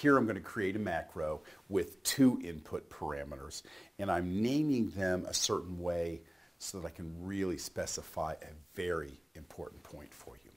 Here I'm going to create a macro with two input parameters and I'm naming them a certain way so that I can really specify a very important point for you.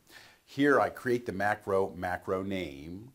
Here I create the macro, macro name,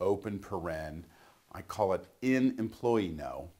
open paren, I call it in employee know,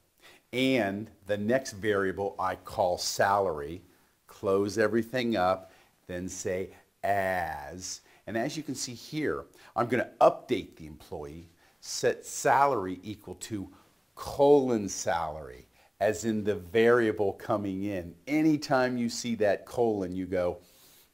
and the next variable I call salary, close everything up, then say as, and as you can see here, I'm going to update the employee, set salary equal to colon salary, as in the variable coming in. Anytime you see that colon, you go,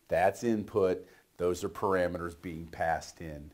that's input, those are parameters being passed in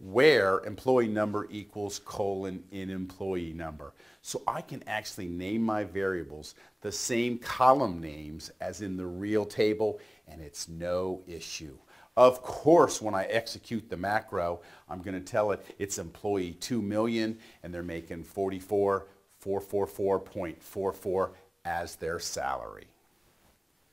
where employee number equals colon in employee number. So I can actually name my variables the same column names as in the real table and it's no issue. Of course, when I execute the macro, I'm going to tell it it's employee 2 million and they're making 44,444.44 as their salary.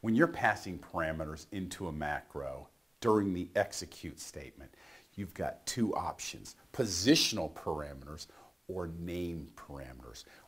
When you're passing parameters into a macro during the execute statement, you've got two options, positional parameters or name parameters.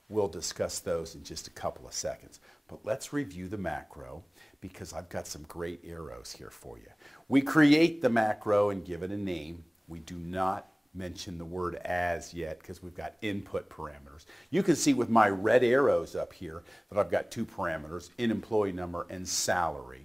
We'll discuss those in just a couple of seconds. But let's review the macro because I've got some great arrows here for you. We create the macro and give it a name. We do not mention the word as yet because we've got input parameters. You can see with my red arrows up here that I've got two parameters, in employee number and salary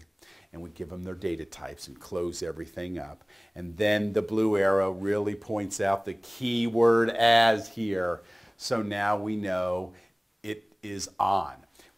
and we give them their data types and close everything up. And then the blue arrow really points out the keyword as here. So now we know it is on.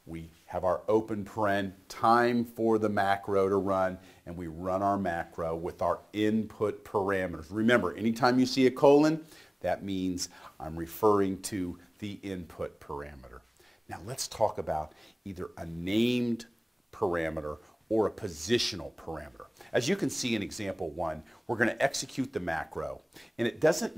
We have our open paren, time for the macro to run, and we run our macro with our input parameters. Remember, anytime you see a colon, that means I'm referring to the input parameter. Now let's talk about either a named parameter or a positional parameter. As you can see in example one, we're going to execute the macro. And it doesn't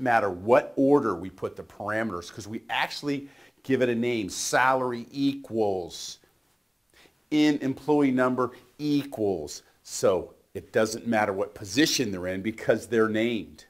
matter what order we put the parameters because we actually give it a name. Salary equals in employee number equals. So it doesn't matter what position they're in because they're named.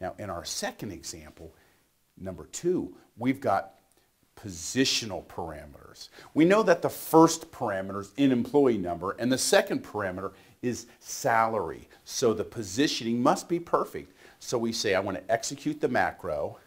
Now in our second example, number two, we've got positional parameters. We know that the first parameter is in employee number and the second parameter is salary. So the positioning must be perfect. So we say I want to execute the macro.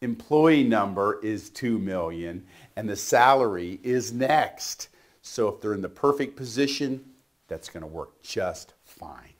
Employee number is 2 million and the salary is next. So if they're in the perfect position, that's going to work just fine.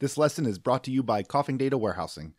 This lesson is brought to you by Coffing Data Warehousing.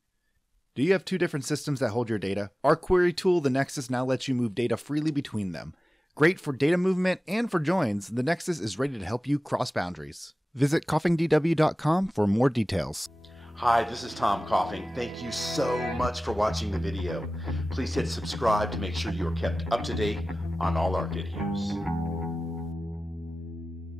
Do you have two different systems that hold your data? Our query tool, the Nexus, now lets you move data freely between them. Great for data movement and for joins, the Nexus is ready to help you cross boundaries. Visit coffingdw.com for more details. Hi, this is Tom Coffing. Thank you so much for watching the video. Please hit subscribe to make sure you are kept up to date on all our videos.